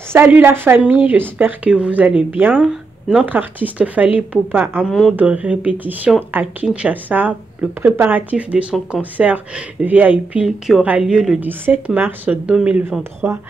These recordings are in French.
Salut la famille, j'espère que vous allez bien. Notre artiste Fali Poupa en mode répétition à Kinshasa, le préparatif de son concert VIP qui aura lieu le 17 mars 2023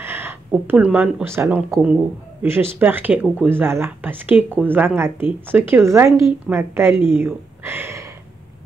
au Pullman au Salon Congo. J'espère que Okozala parce que Kozangate, ce que Ozangi Matalio.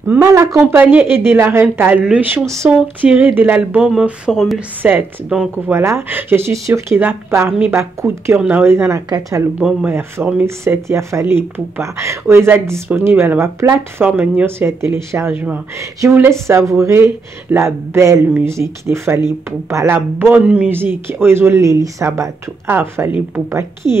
Mal accompagné et de la renta, le chanson tiré de l'album Formule 7. Donc voilà, je suis sûr qu'il a parmi ma coup de cœur na oeza na kati album ya Formule 7 ya Fali Poupa. Oeza disponible à la plateforme nyonso ya téléchargement. Je vous laisse savourer la belle musique de Fali Poupa, la bonne musique. Oezo Leli Sabatou. Ah Fali Poupa, qui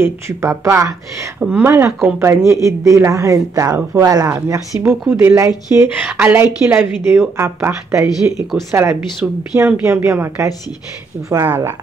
es-tu papa? Mal accompagné et de la renta. Voilà, merci beaucoup de liker à liker la vidéo, à partager et que ça la bien, bien, bien makasi. Voilà.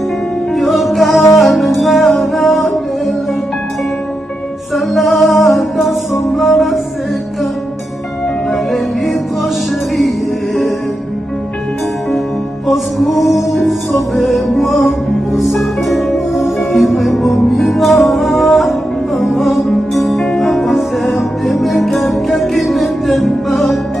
much.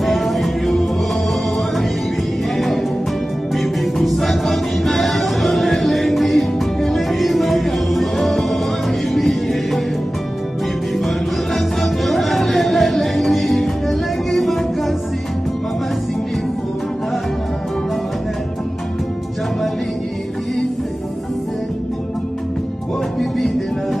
in a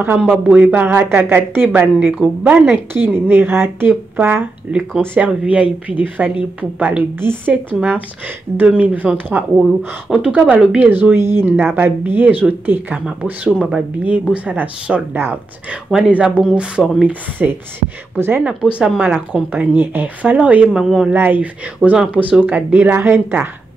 makambo boye barataka te bandeko. Bana kini ne ratez pas le concert vip de fali pupa le 17 mars 2023 oyo en tout cas balobi ezoyinda babie ezotekama bosomba babie bosala sold out. Wana eza bongo formule 7 bozali na mposa mal accompagne eh, fala oyemba ngo live. Oza na mposa oyoka de la renta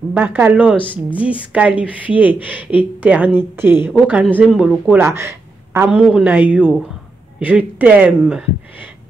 bakalos disqualifié éternité oyoka nzembo lokola amour na yo je t'aime.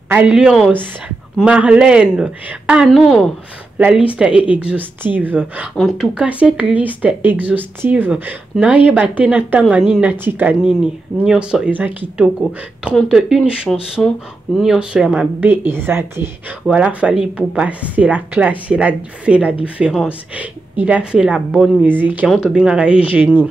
Alliance marlène. Ah non la liste est exhaustive. En tout cas cette liste exhaustive. Nayeba te natanga nini natika nini. Nyonso eza kitoko. 31 chansons nyonso ya mabe eza te. Voilà fali pupa c'est la classe il a fait la différence. Il a fait la bonne musique. Yango tobengaka ye génie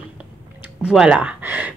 Voilà.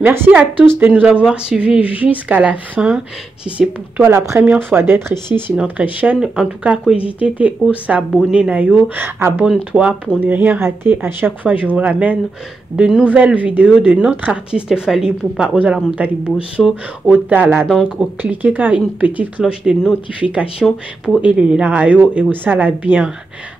Merci à tous de nous avoir suivis jusqu'à la fin. Si c'est pour toi la première fois d'être ici sur notre chaîne, en tout cas, n'hésitez au s'abonner nayo, abonne-toi pour ne rien rater. À chaque fois, je vous ramène de nouvelles vidéos de notre artiste Fali Poupa Ozala Moutali Bosso Otala. Donc, au cliquez car une petite cloche de notification pour aider la radio et au sala bien.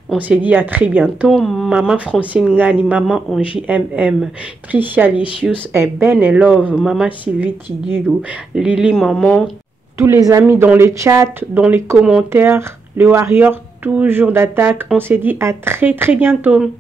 On se dit à très bientôt. Maman Francine Gani, maman en JMM, Tricia Licius et Ben et Love, maman Sylvie Tidilou, Lily Maman, tous les amis dans les chats, dans les commentaires, le Warrior toujours d'attaque. On se dit à très très bientôt.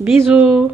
Bisous.